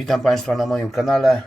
Witam Państwa na moim kanale.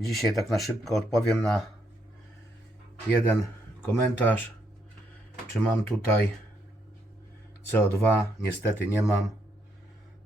Dzisiaj tak na szybko odpowiem na jeden komentarz. Czy mam tutaj CO2? Niestety nie mam.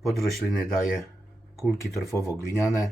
Pod rośliny daję kulki torfowo-gliniane.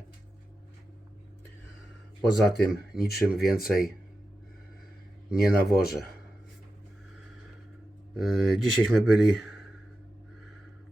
Poza tym niczym więcej nie nawożę. Yy, Dzisieśmy byli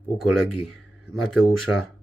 u kolegi Mateusza.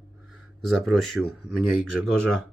Zaprosił mnie i Grzegorza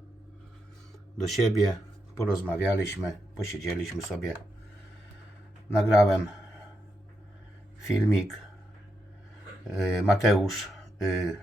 do siebie. Porozmawialiśmy, posiedzieliśmy sobie. Nagrałem filmik. Yy, Mateusz yy,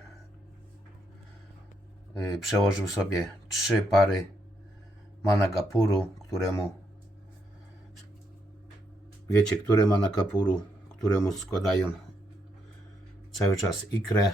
yy, przełożył sobie trzy pary Managapuru, któremu wiecie, które Managapuru, któremu składają cały czas ikrę.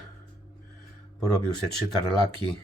Porobił sobie trzy tarlaki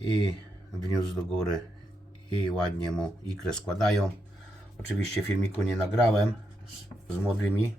i wniósł do góry i ładnie mu ikrę składają. Oczywiście filmiku nie nagrałem z, z młodymi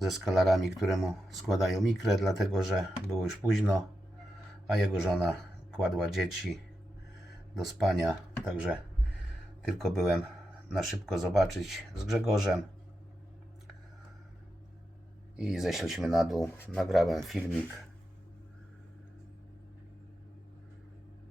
ze skalarami, któremu składają ikrę, dlatego że było już późno, a jego żona kładła dzieci do spania, także tylko byłem na szybko zobaczyć z Grzegorzem i zeszliśmy na dół. Nagrałem filmik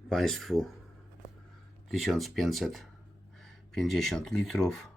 Państwu 1550 litrów.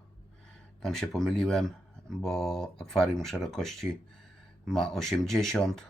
Tam się pomyliłem, bo akwarium szerokości ma 80,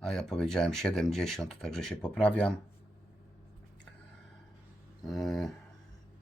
a ja powiedziałem 70, także się poprawiam. Yy,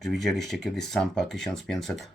Czy widzieliście kiedyś Sampa 1500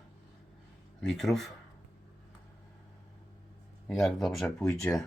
litrów? Jak dobrze pójdzie,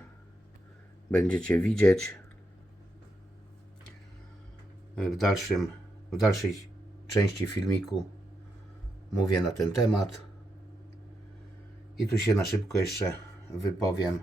będziecie widzieć. W, dalszym, w dalszej części filmiku mówię na ten temat. I tu się na szybko jeszcze wypowiem,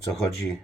co chodzi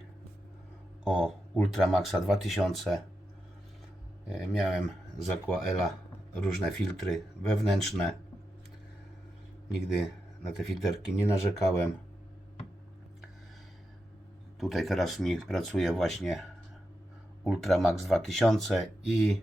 o Ultramaxa 2000. E, Miałem z Aquaela różne filtry wewnętrzne. Nigdy na te filterki nie narzekałem. Tutaj teraz mi pracuje właśnie Ultramax 2000 i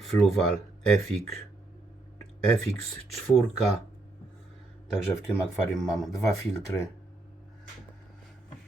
Fluval FX, FX4. Także w tym akwarium mam dwa filtry.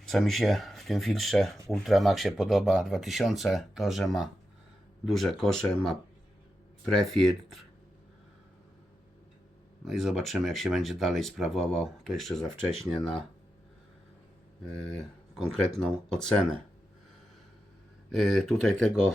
Co mi się w tym filtrze Ultramaxie podoba 2000 to, że ma duże kosze, ma prefiltr. No i zobaczymy jak się będzie dalej sprawował. To jeszcze za wcześnie na konkretną ocenę. Y, tutaj tego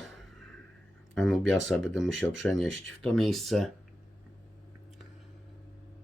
Anubiasa będę musiał przenieść w to miejsce,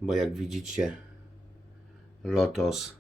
bo jak widzicie Lotos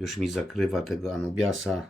już mi zakrywa tego Anubiasa.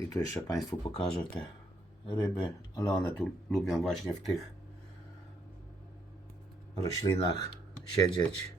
I tu jeszcze Państwu pokażę te ryby, ale one tu lubią właśnie w tych roślinach siedzieć.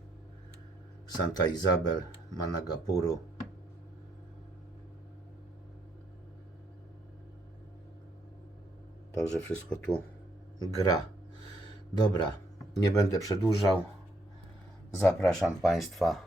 Santa Izabel, Managapuru. Także wszystko tu gra. Dobra, nie będę przedłużał. Zapraszam Państwa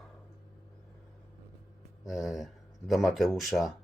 e, do Mateusza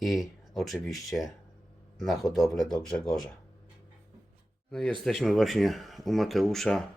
i oczywiście na hodowlę do Grzegorza. No jesteśmy właśnie u Mateusza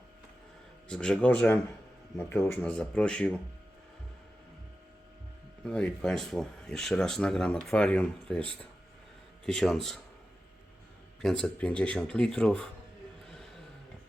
z Grzegorzem. Mateusz nas zaprosił. No i Państwu jeszcze raz nagram akwarium. To jest 1550 litrów.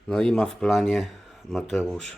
No i ma w planie Mateusz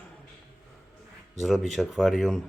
zrobić akwarium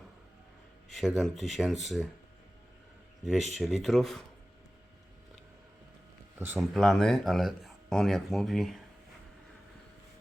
7200 litrów. To są plany, ale on jak mówi,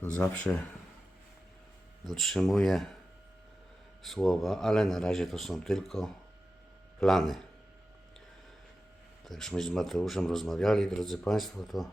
to zawsze dotrzymuje słowa, ale na razie to są tylko plany. Takśmy z Mateuszem rozmawiali, drodzy Państwo, to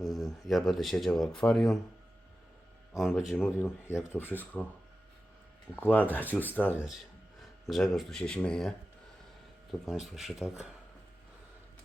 y, ja będę siedział w akwarium, a on będzie mówił, jak to wszystko układać, ustawiać. Grzegorz tu się śmieje. Tu Państwo jeszcze tak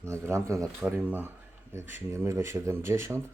nagram. Ten akwarium ma, jak się nie mylę, 70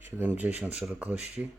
70 szerokości.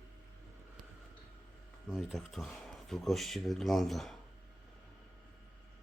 No i tak to w długości wygląda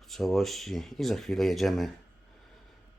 w całości i za chwilę jedziemy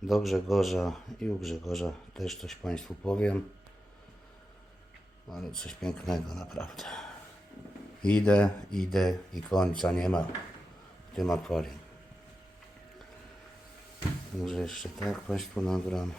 do Grzegorza i u Grzegorza też coś Państwu powiem. Ale coś pięknego naprawdę. Idę, idę i końca nie ma w tym akwarium. Może jeszcze tak Państwu nagram.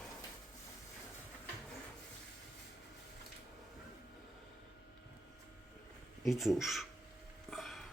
I cóż,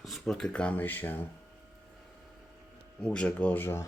spotykamy się u Grzegorza.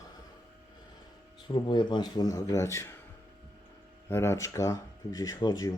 Spróbuję Państwu nagrać raczka. Tu gdzieś chodził.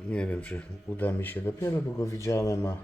Nie wiem, czy uda mi się. Dopiero długo widziałem, a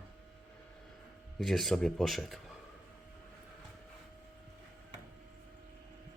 gdzieś sobie poszedł.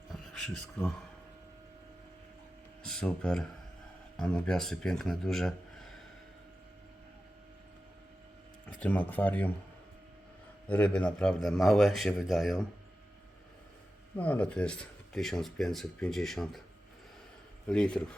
Ale wszystko super. Anubiasy piękne, duże. W tym akwarium ryby naprawdę małe się wydają. No ale to jest 1550 litrów.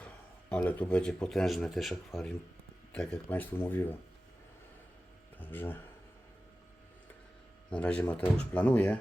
Ale tu będzie potężne też akwarium. Tak jak Państwu mówiłem. Także na razie Mateusz planuje.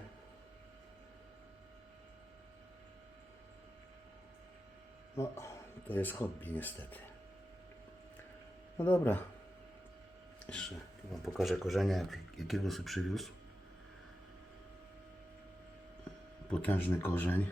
No, to jest hobby niestety. No dobra. Jeszcze Wam pokażę korzenia, jak, jakiego sobie przywiózł. Potężny korzeń.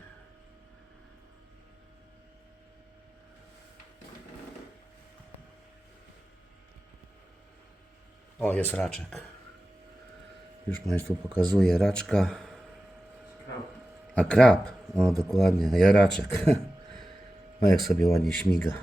O, jest raczek. Już Państwu pokazuję raczka. A krab. O, dokładnie. Ja No jak sobie ładnie śmiga.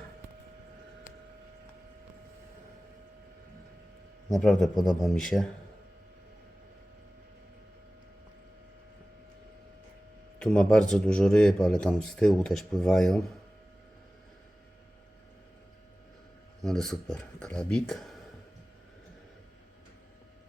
Naprawdę podoba mi się. Tu ma bardzo dużo ryb, ale tam z tyłu też pływają. Ale super. Krabik.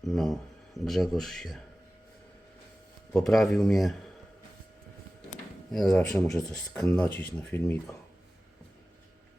No, Grzegorz się poprawił mnie. Ja zawsze muszę coś sknocić na filmiku.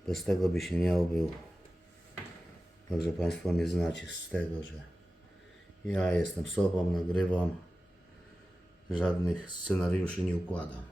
Bez tego by się nie obył. Także Państwo mnie znacie z tego, że ja jestem sobą, nagrywam. Żadnych scenariuszy nie układam.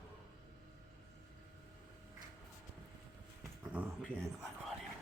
O, piękna akwarium.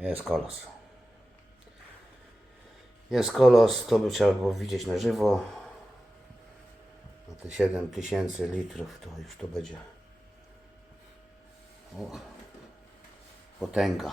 Jest kolos. Jest kolos, to by trzeba było widzieć na żywo. Na te 7000 litrów to już to będzie o, potęga.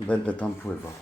Będę tam pływał.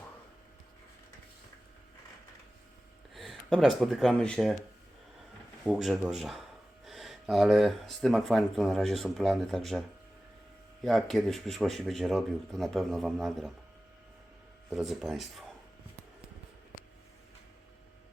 Dobra, spotykamy się u Grzegorza. Ale z tym akwarium to na razie są plany, także jak kiedyś w przyszłości będzie robił, to na pewno Wam nagram. Drodzy Państwo.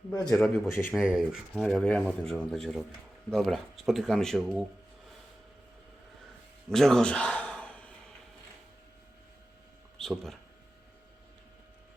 Będzie robił, bo się śmieje już. No, ja wiem o tym, że on będzie robił. Dobra, spotykamy się u Grzegorza. Super.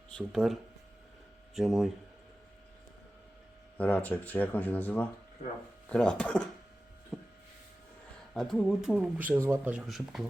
Super. Gdzie mój raczek? Czy jak on się nazywa? Krab. A tu, tu muszę złapać go szybko.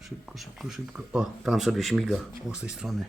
Szybko, szybko, szybko. O, tam sobie śmiga. O, z tej strony.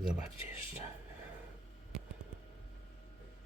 Zobaczcie jeszcze.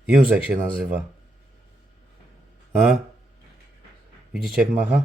Józek się nazywa. A? Widzicie jak macha?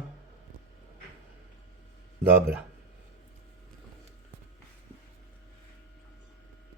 Dobra.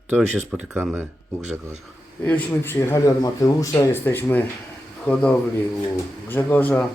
To już się spotykamy u Grzegorza. Jużśmy przyjechali od Mateusza, jesteśmy w hodowli u Grzegorza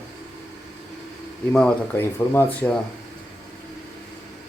i mała taka informacja.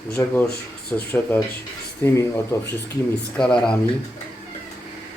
Grzegorz chce sprzedać z tymi oto wszystkimi skalarami.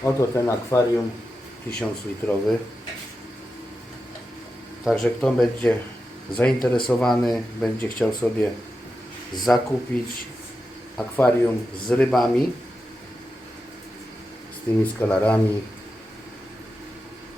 Oto ten akwarium 1000 litrowy. Także kto będzie zainteresowany, będzie chciał sobie zakupić akwarium z rybami, z tymi skalarami,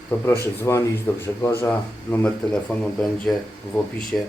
to proszę dzwonić do Grzegorza. Numer telefonu będzie w opisie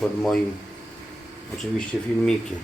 pod moim oczywiście filmikiem.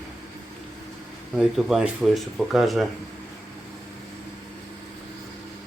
No i tu Państwu jeszcze pokażę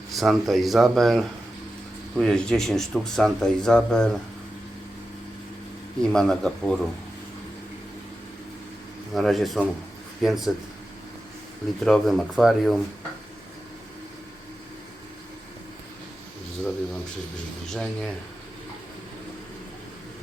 Santa Izabel. Tu jest 10 sztuk Santa Izabel. i Managapuru. Na razie są w 500 litrowym akwarium. Zrobię Wam przybliżenie.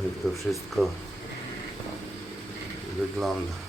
Jak to wszystko wygląda.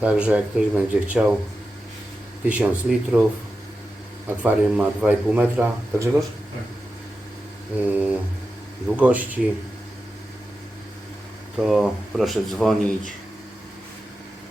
Także jak ktoś będzie chciał 1000 litrów, akwarium ma 2,5 metra, tak Grzegorz? Yy, długości, to proszę dzwonić.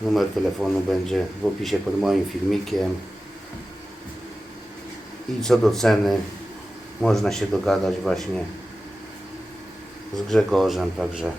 Numer telefonu będzie w opisie pod moim filmikiem. I co do ceny, można się dogadać właśnie z Grzegorzem, także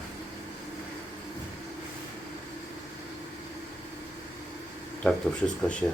tak to wszystko się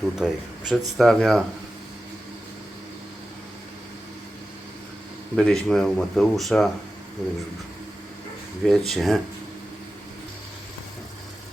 tutaj przedstawia. Byliśmy u Mateusza, już wiecie.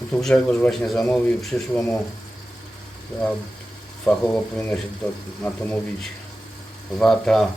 No tu Grzegorz właśnie zamówił, przyszło mu, a fachowo powinno się to, na to mówić, wata,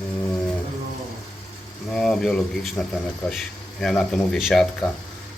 yy, no biologiczna tam jakaś, ja na to mówię siatka,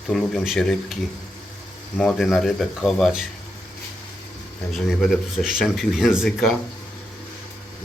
tu lubią się rybki, mody na rybę kować, także nie będę tu ze szczępił języka.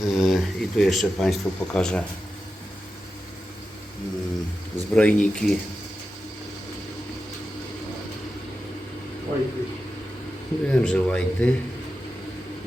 Yy, I tu jeszcze Państwu pokażę yy, zbrojniki. Wiem, że łajty.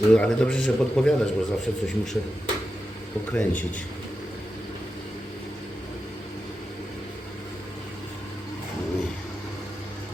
No, ale dobrze, że podpowiadasz, bo zawsze coś muszę pokręcić.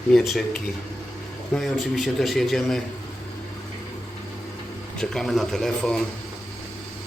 Mieczyki. No i oczywiście też jedziemy. Czekamy na telefon.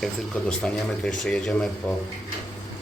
Jak tylko dostaniemy, to jeszcze jedziemy po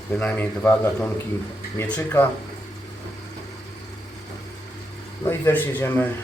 bynajmniej dwa gatunki mieczyka. No i też jedziemy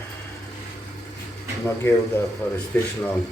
na giełdę forystyczną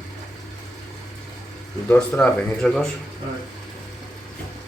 do Strawy, nie Grzegorz? Tak.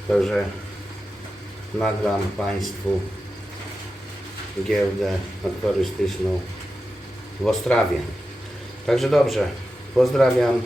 Także nagram Państwu giełdę akwarystyczną w Ostrawie. Także dobrze, pozdrawiam,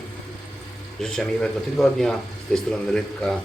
życzę miłego tygodnia, z tej strony Rybka.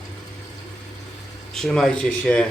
Trzymajcie się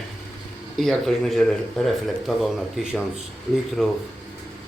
i jak ktoś będzie re- reflektował na 1000 litrów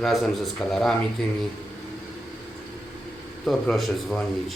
razem ze skalarami tymi, to proszę dzwonić.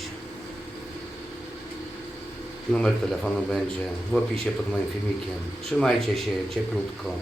Numer telefonu będzie w opisie pod moim filmikiem. Trzymajcie się cieplutko.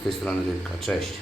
Z tej strony Rybka. Cześć.